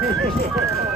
Gracias.